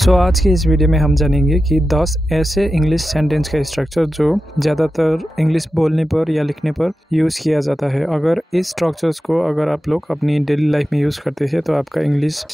सो so, आज की इस वीडियो में हम जानेंगे कि 10 ऐसे इंग्लिश सेंटेंस का स्ट्रक्चर जो ज़्यादातर इंग्लिश बोलने पर या लिखने पर यूज़ किया जाता है। अगर इस स्ट्रक्चर्स को अगर आप लोग अपनी डेली लाइफ में यूज़ करते हैं तो आपका इंग्लिश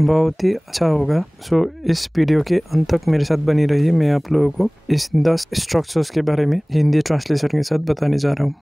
बहुत ही अच्छा होगा। सो so, इस वीडियो के अंत तक मेरे साथ बनी रही मैं आप लोगों को इस दस स्ट्रक्चर्स के बारे में हिंदी ट्रांसलेशन के साथ बताने जा रहा हूँ।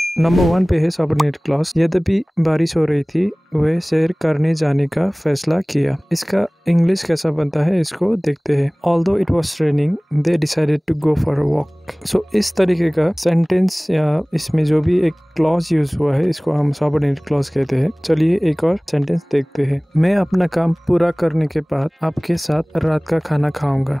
नंबर वन पे है सबॉर्डिनेट क्लॉज यद्यपि बारिश हो रही थी वह सैर करने जाने का फैसला किया। इसका इंग्लिश कैसा बनता है इसको देखते हैं। Although it was raining they decided to go for a walk so इस तरीके का सेंटेंस या इसमें जो भी एक क्लॉज यूज़ हुआ है इसको हम सबॉर्डिनेट क्लॉज कहते हैं। चलिए एक और सेंटेंस देखते हैं। मैं अपना काम पूरा करने के बाद आपके साथ रात का खाना खाऊँगा।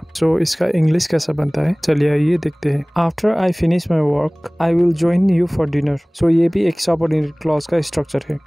सो so, इसका इंग्लिश कैसा बनता है? चलिए आइए देखते हैं। After I finish my work I will join you for dinner so ये भी एक सबॉर्डिनेट क्लॉज का स्ट्रक्चर है।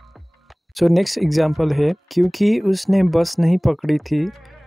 सो नेक्स्ट एग्ज़ाम्पल है, क्योंकि उसने बस नहीं पकड़ी थी,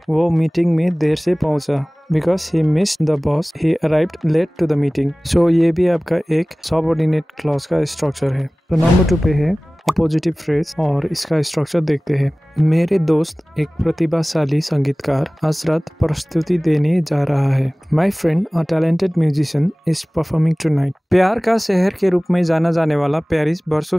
वो मीटिंग में देर से पहुँचा because he miss the boss he arrived late to the meeting so ये भी आपका एक सबॉर्डिनेट क्लॉज का स्ट्रक्चर है। तो नंबर टू पे है अपोजिटिव फ्रेज और इसका स्ट्रक्चर देखते हैं। मेरे दोस्त एक प्रतिभाशाली संगीतकार हज़रत प्रस्तुति देने जा रहा है। My friend a talented musician is performing tonight प्यार का शहर के रूप में जाना जाने वाला पेरिस वर्षों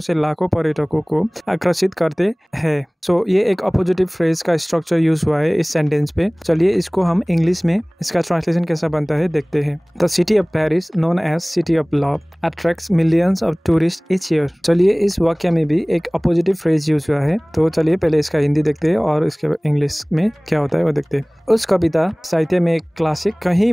से लाखों पर्यटकों को आकर्षित करते हैं। सो so, ये एक अपोजिटिव फ्रेज का स्ट्रक्चर यूज़ हुआ है इस सेंटेंस पे। चलिए इसको हम इंग्लिश में इसका ट्रांसलेशन कैसा बनता है देखते हैं। The city of Paris known as city of love attracts millions of tourist each year चलिए इस वाक्य में भी एक अपोजिटिव फ्रेज यूज़ हुआ है। तो चलिए पहले इसका हिंदी देखते हैं और इसके इंग्लिश में क्या होता है वो देखते हैं। उस कविता साहित्य में क्लासिक कहीं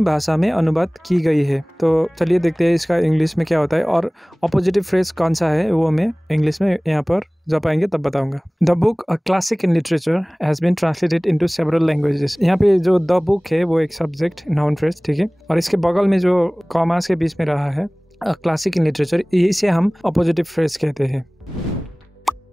भाषा में अनुवाद की गई है। तो चलिए देखते हैं इसका इंग्लिश में क्या होता है और अपोजिटिव फ्रेज कौन सा है वो मैं इंग्लिश में यहाँ पर जब आएँगे तब बताऊँगा। The book a classic in literature has been translated into several languages यहाँ पे जो द बुक है वो एक सब्जेक्ट नाउन फ्रेज ठीक है? और इसके बगल में जो कॉमर्स के बीच में रहा है क्लासिक इन लिटरेचर इसे हम अपोजिटिव फ्रेज कहते हैं।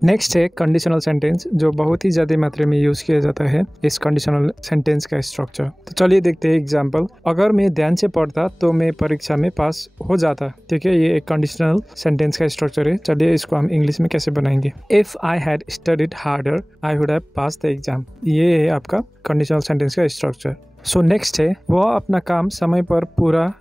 नेक्स्ट है कंडीशनल सेंटेंस जो बहुत ही ज़्यादा मात्रा में यूज़ किया जाता है, इस कंडीशनल सेंटेंस का स्ट्रक्चर तो चलिए देखते हैं एग्जांपल अगर मैं ध्यान से पढ़ता तो मैं परीक्षा में पास हो जाता। ठीक है, ये एक कंडीशनल सेंटेंस का स्ट्रक्चर है। चलिए इसको हम इंग्लिश में कैसे बनाएँगे? If I had studied harder I would have pass the exam ये है आपका कंडीशनल सेंटेंस का स्ट्रक्चर सो so नेक्स्ट है वह अपना काम समय पर पूरा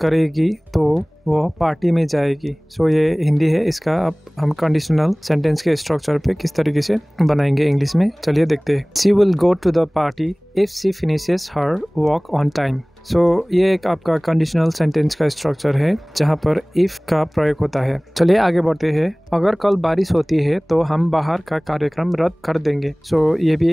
करेगी तो वह पार्टी में जाएगी। सो so, ये हिंदी है इसका अब हम कंडीशनल सेंटेंस के स्ट्रक्चर पे किस तरीके से बनाएँगे इंग्लिश में चलिए देखते हैं। She will go to the party if she finishes her walk on time so so, ये एक आपका कंडीशनल सेंटेंस का स्ट्रक्चर है जहाँ पर इफ़ का प्रयोग होता है। चलिए आगे बढ़ते हैं। अगर कल बारिश होती है तो हम बाहर का कार्यक्रम रद्द कर देंगे। सो so, ये भी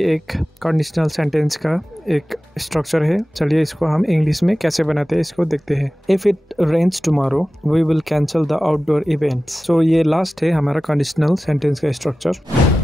एक कंडीशनल सेंटेंस का एक स्ट्रक्चर है। चलिए इसको हम इंग्लिश में कैसे बनाते हैं इसको देखते हैं। If it rains tomorrow we will cancel the outdoor events so ये लास्ट है हमारा कंडीशनल सेंटेंस का स्ट्रक्चर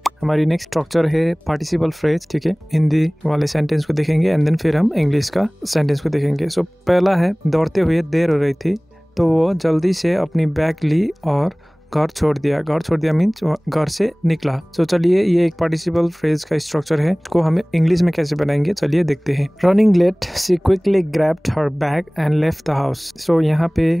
हमारी नेक्स्ट स्ट्रक्चर है पार्टिसिपल फ्रेज ठीक है? हिंदी वाले सेंटेंस को देखेंगे एंड देन फिर हम इंग्लिश का सेंटेंस को देखेंगे। सो so, पहला है दौड़ते हुए देर हो रही थी तो वो जल्दी से अपनी बैग ली और घर छोड़ दिया। घर छोड़ दिया मीन्स घर से निकला। तो चलिए, ये एक पार्टिसिपल फ्रेज का स्ट्रक्चर है, इसको हम इंग्लिश में कैसे बनाएँगे? चलिए, देखते हैं। Running late she quickly grabbed her bag and left the house so यहाँ पे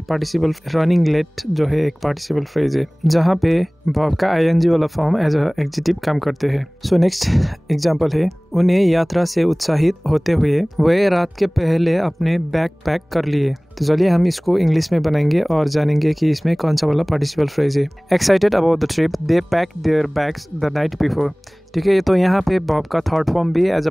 पार्टिसिपल रनिंग लेट जो है, एक पार्टिसिपल फ्रेज है, जहाँ पे भाव का आई एन जी वाला फॉर्म एज एग्जिटिव काम करते हैं। सो नेक्स्ट एग्ज़ाम्पल है, उन्हें यात्रा से उत्साहित होते हुए वे रात के पहले अपने बैग पैक कर लिए। तो चलिए हम इसको इंग्लिश में बनाएँगे और जानेंगे कि इसमें कौन सा वाला पार्टिसिपल फ्रेज है। Excited about the trip they pack their bags the night before ठीक है तो यहाँ पे बॉब का थर्ड फॉर्म भी एज अ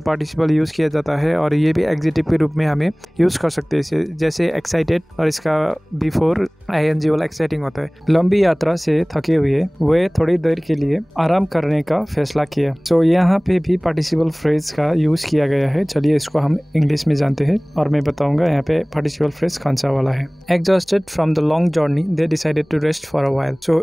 पार्टिसिपल यूज़ किया जाता है और ये भी एग्जिटिव के रूप में हमें यूज़ कर सकते हैं। इसे जैसे एक्साइटेड और इसका बिफोर आई एन जी वाला एक्साइटिंग होता है। लंबी यात्रा से थके हुए वे थोड़ी देर के लिए आराम करने का फैसला किया। सो so, यहाँ पे भी पार्टिसिपल फ्रेज का यूज़ किया गया है। चलिए इसको हम इंग्लिश में जानते हैं और मैं बताऊँगा यहाँ पे पार्टिसिपल फ्रेज कौन सा वाला है। Exhausted from the long journey they decided to rest for a while so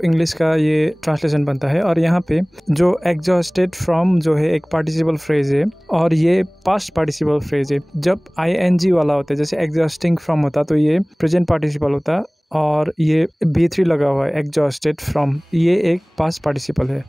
English का ये ट्रांसलेशन बनता है और यहाँ पे जो एग्जॉस्टेड फ्रॉम जो है एक पार्टिसिपल फ्रेज है और ये पास्ट पार्टिसिपल फ्रेज है। जब आई एन जी वाला होता है जैसे एग्जॉस्टिंग फ्रॉम होता तो ये प्रेजेंट पार्टिसिपल होता और ये बी थ्री लगा हुआ है एग्जॉस्टेड फ्रॉम ये एक पास्ट पार्टिसिपल है।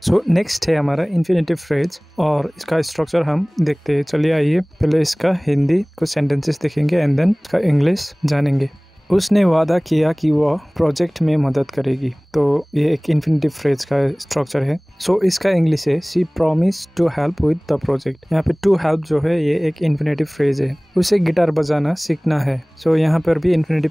सो so, नेक्स्ट है हमारा इन्फिनेटिव फ्रेज और इसका स्ट्रक्चर हम देखते हैं। चलिए आइए पहले इसका हिंदी कुछ सेंटेंसेस देखेंगे एंड देन इसका इंग्लिश जानेंगे। उसने वादा किया कि वह प्रोजेक्ट में मदद करेगी। तो ये एक इन्फिनिटिव फ्रेज का स्ट्रक्चर है। सो so, इसका इंग्लिश है she promise to help with the project यहाँ पे टू हेल्प जो है ये एक इन्फिनेटिव फ्रेज है। उसे गिटार बजाना सीखना है। सो so, यहाँ पर भी इन्फिनेटिव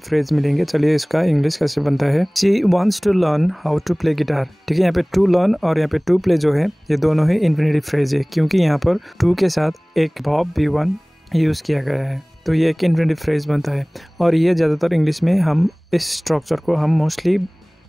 फ्रेज मिलेंगे। चलिए इसका इंग्लिश कैसे बनता है? She wants to learn how to play guitar ठीक है यहाँ पे टू लर्न और यहाँ पे टू प्ले जो है ये दोनों ही इन्फिनेटिव फ्रेज है। क्योंकि यहाँ पर टू के साथ एक बॉब बी वन यूज़ किया गया है। तो ये एक इन्फिनेटिव फ्रेज बनता है। और ये ज़्यादातर इंग्लिश में हम इस स्ट्रक्चर को हम मोस्टली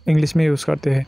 इंग्लिश में यूज़ करते हैं।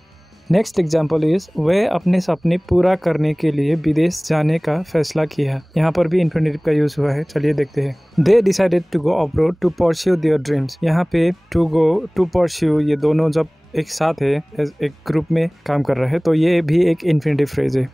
नेक्स्ट एग्ज़ाम्पल इज़ वे अपने सपने पूरा करने के लिए विदेश जाने का फैसला किया। यहाँ पर भी इन्फिनेटिव का यूज़ हुआ है। चलिए देखते हैं। They decided to go abroad to pursue their dreams यहाँ पे टू गो टू परस्यू ये दोनों जब एक साथ है एक ग्रुप में काम कर रहे हैं तो ये भी एक इन्फिनेटिव फ्रेज है।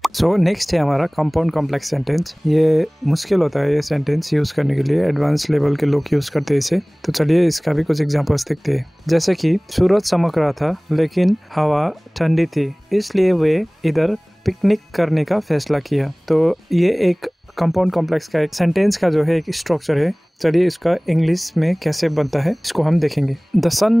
सो नेक्स्ट है हमारा कंपाउंड कॉम्प्लेक्स सेंटेंस ये मुश्किल होता है ये सेंटेंस यूज़ करने के लिए. एडवांस लेवल के लोग यूज़ करते हैं इसे. तो चलिए इसका भी कुछ एग्जांपल्स देखते हैं. जैसे कि, सूरज चमक रहा था, लेकिन हवा ठंडी थी. इसलिए वे इधर पिकनिक करने का फैसला किया. तो ये एक कंपाउंड कॉम्प्लेक्स का एक सेंटेंस का जो है एक स्ट्रक्चर है. चलिए इसका इंग्लिश में कैसे बनता है, इसको हम देखेंगे। The sun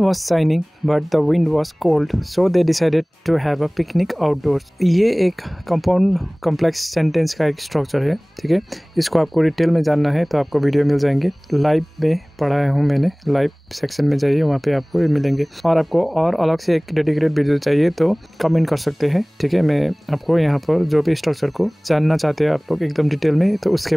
was shining but the wind was cold so they decided to have a picnic outdoors ये एक कंपाउंड कॉम्प्लेक्स सेंटेंस का एक स्ट्रक्चर है, ठीक है? इसको आपको डिटेल में जानना है तो आपको वीडियो मिल जाएँगे। लाइव में पढ़ाया हूँ मैंने लाइव सेक्शन में जाइए, वहाँ पे आपको मिलेंगे। और आपको और अलग से एक डेडिकेटेड वीडियो चाहिए तो कमेंट कर सकते हैं, ठीक है? मैं आपको यहाँ पर जो भी स्ट्रक्चर को जानना चाहते हैं आप लोग एकदम डिटेल में तो उसके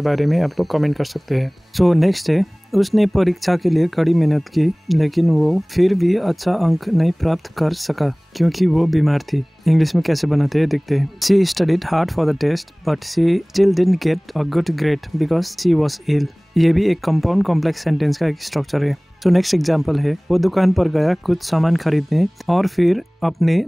बारे में आप लोग कमेंट कर सकते हैं। सो नेक्स्ट है उसने परीक्षा के लिए कड़ी मेहनत की, लेकिन वो फिर भी अच्छा अंक नहीं प्राप्त कर सका, क्योंकि वो बीमार थी। इंग्लिश में कैसे बनाते हैं, देखते हैं। She studied hard for the test but she still didn't get a good grade because she was ill ये भी एक कंपाउंड कॉम्प्लेक्स सेंटेंस का एक स्ट्रक्चर है। तो नेक्स्ट एग्ज़ाम्पल है, वो दुकान पर गया, कुछ सामान खरीदने, और फिर अपने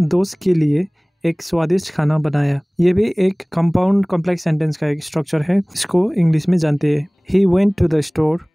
दोस्त के लिए एक स्वादिष्ट खाना बनाया। ये भी एक कंपाउंड कॉम्प्लेक्स सेंटेंस का एक स्ट्रक्चर है, इसको इंग्लिश में जानते हैं। He went to the store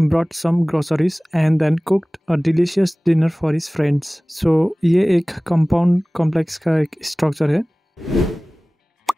brought some groceries and then cooked a delicious dinner for his friends. So ये एक compound complex का एक structure है।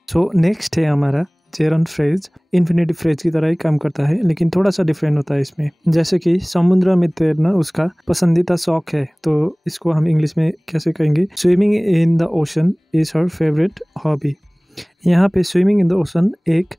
सो so, नेक्स्ट है हमारा जेरन फ्रेज इन्फिनिटी फ्रेज की तरह ही काम करता है लेकिन थोड़ा सा डिफरेंट होता है इसमें। जैसे कि समुद्र में तैरना उसका पसंदीदा शौक है तो इसको हम इंग्लिश में कैसे कहेंगे? Swimming in the ocean is her favourite hobby यहाँ पे स्विमिंग इन द ओशन एक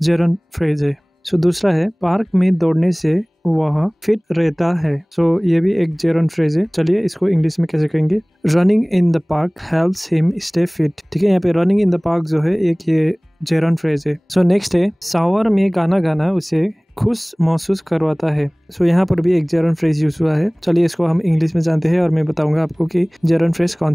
जेरन फ्रेज है। सो दूसरा है पार्क में दौड़ने से वह फिट रहता है। सो ये भी एक जेरन फ्रेज है। चलिए इसको इंग्लिश में कैसे कहेंगे? Running in the park helps him stay fit ठीक है यहाँ पे रनिंग इन द पार्क जो है एक ये जेरन फ्रेज है। सो so, नेक्स्ट है सावर में गाना गाना उसे खुश महसूस करवाता है। सो so, यहाँ पर भी एक जेरन फ्रेज यूज़ हुआ है। चलिए इसको हम इंग्लिश में जानते हैं और मैं बताऊँगा आपको कि जेरन फ्रेज कौन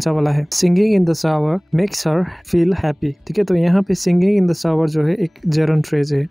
सा वाला है। Singing in the shower makes her feel happy ठीक है तो यहाँ पे सिंगिंग इन द सावर जो है एक जेरन फ्रेज है।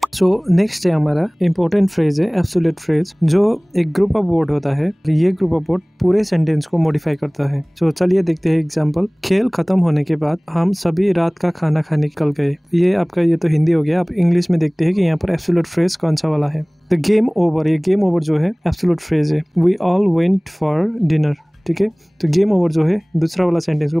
सो नेक्स्ट है हमारा इम्पोर्टेंट फ्रेज है एब्सोल्यूट फ्रेज जो एक ग्रुप ऑफ़ वर्ड होता है ये ग्रुप ऑफ़ वर्ड पूरे सेंटेंस को मॉडिफाई करता है। सो so, चलिए देखते हैं एग्जांपल खेल खत्म होने के बाद हम सभी रात का खाना खाने निकल गए। ये आपका ये तो हिंदी हो गया आप इंग्लिश में देखते हैं कि यहाँ पर एब्सोल्यूट फ्रेज कौन सा वाला है। द गेम ओवर ये गेम ओवर जो है एब्सोल्यूट फ्रेज है। We all went for dinner ठीक है? तो गेम ओवर जो है, दूसरा वाला सेंटेंस को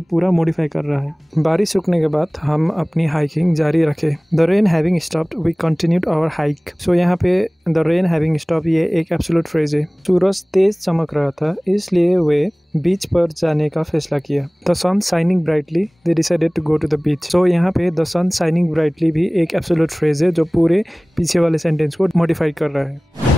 पूरा मॉडिफाई कर रहा है। बारिश रुकने के बाद हम अपनी हाइकिंग जारी रखे। The rain having stop we continued our hike so यहाँ पे द रेन हैविंग स्टॉप ये एक एब्सोल्यूट फ्रेज है। सूरज तेज चमक रहा था, इसलिए वे बीच पर जाने का फैसला किया। The sun shining brightly they decided to go to the beach so यहाँ पे द सन शाइनिंग ब्राइटली भी एक एब्सोल्यूट फ्रेज है, जो पूरे पीछे वाले सेंटेंस को मॉडिफाई कर रहा है।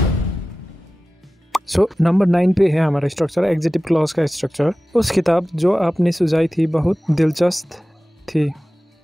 सो नंबर नाइन पे है हमारा स्ट्रक्चर एग्जिटिव क्लॉज का स्ट्रक्चर उस किताब जो आपने सुझाई थी, बहुत दिलचस्प थी.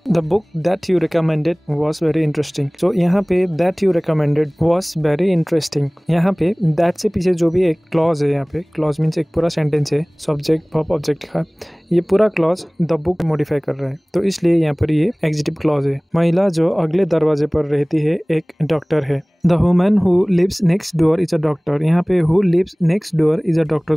The book that you recommended was very interesting तो यहाँ पे that you recommended was very interesting यहाँ पे दैट से पीछे जो भी एक क्लॉज है यहाँ पे क्लॉज मीन्स एक पूरा सेंटेंस है सब्जेक्ट वर्ब ऑब्जेक्ट का. ये पूरा क्लॉज द बुक मॉडिफाई कर रहा है. तो इसलिए यहाँ पर ये एग्जिटिव क्लॉज है. महिला जो अगले दरवाजे पर रहती है, एक डॉक्टर है. The woman who lives next door is a doctor यहाँ पे who lives next door is a doctor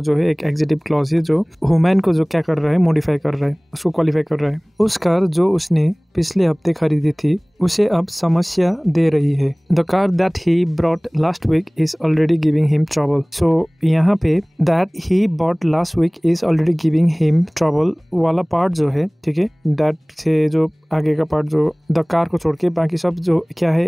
जो है एक एग्जिटिव क्लॉज है जो हुमैन को जो क्या कर रहा है मॉडिफाई कर रहा है, उसको क्वालिफाई कर रहा है। उस कार जो उसने पिछले हफ़्ते खरीदी थी उसे अब समस्या दे रही है। The car that he brought last week is already giving him trouble so यहाँ पे that he bought last week is already giving him trouble वाला पार्ट जो है, ठीक है? दैट से जो आगे का पार्ट जो द कार को छोड़ के बाकी सब जो क्या है,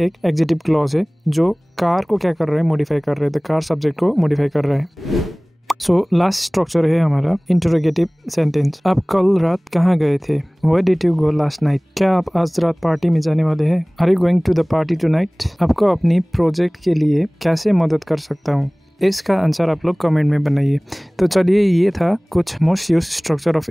एक एग्जेटिव क्लॉज है, जो कार को क्या कर रहे हैं मॉडिफाई कर रहे हैं द कार सब्जेक्ट को मॉडिफाई कर रहे हैं। सो लास्ट स्ट्रक्चर है हमारा इंटरोगेटिव सेंटेंस आप कल रात कहाँ गए थे? Where did you go last night क्या आप आज रात पार्टी में जाने वाले हैं? Are you going to the party tonight आपको अपनी प्रोजेक्ट के लिए कैसे मदद कर सकता हूँ? इसका आंसर आप लोग कमेंट में बनाइए। तो चलिए, ये था कुछ most use structure of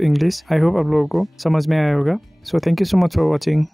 English I hope आप लोगों को समझ में आया होगा। So thank you so much for watching